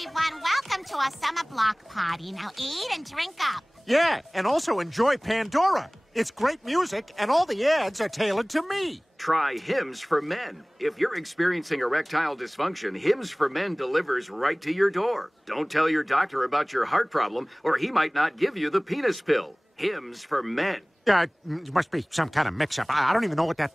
everyone. Welcome to our summer block party. Now eat and drink up. Yeah, and also enjoy Pandora. It's great music, and all the ads are tailored to me. Try Hims for Men. If you're experiencing erectile dysfunction, Hims for Men delivers right to your door. Don't tell your doctor about your heart problem, or he might not give you the penis pill. Hims for Men. Uh, mm, it must be some kind of mix-up. I I don't even know what that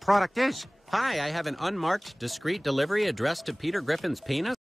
product is. Hi, I have an unmarked, discreet delivery addressed to Peter Griffin's penis.